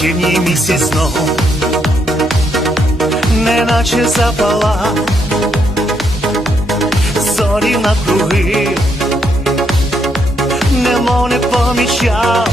синій місяць знов, неначе запала, зорі на круги, немов не помічав,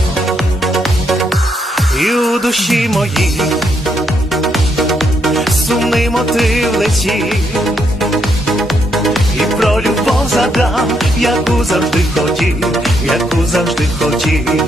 і у душі моїй сумний мотив летів, і про любов задам, яку завжди хотів, яку завжди хотів.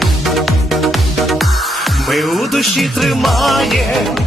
Ми у душі тримаєм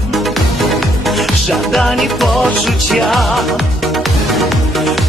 жадані почуття,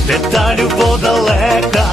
де та любов далека,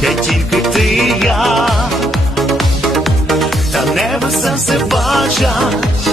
де тільки ти і я, та небеса все бачать,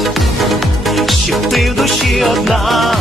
що ти в душі одна,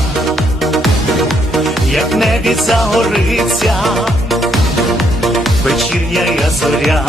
як небі загориться, вечірня я зоря.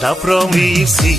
Згадав про мрії всі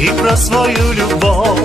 і про свою любов,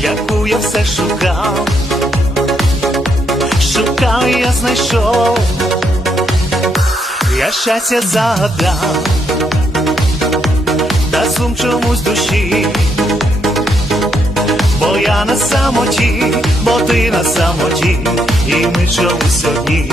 яку я все шукав, шукав я знайшов, я щастя загадав, та сум чомусь душі, бо я на самоті, бо ти на самоті, і ми чомусь одні.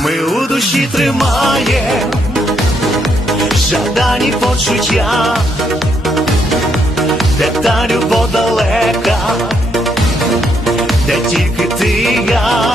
Ми у душі тримаєм жадані почуття, де та любов далека, де тільки ти і я,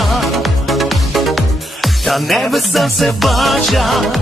та небеса все бачать,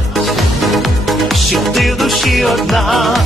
що ти в душі одна,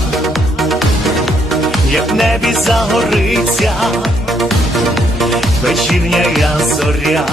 як в небі загориться, вечірня я зоря.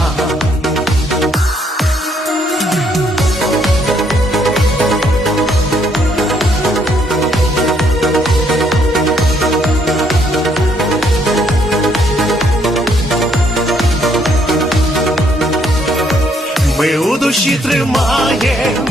Душі тримаєм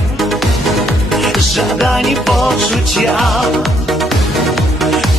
жадані почуття,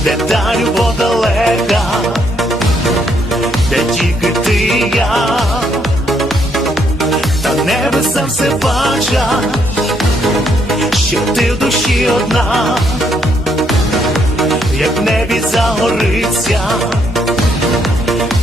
де та любов далека, де тільки ти і я, та небеса все бачать, що ти в душі одна, як в небі загориться,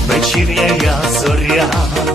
вечірня я зоря.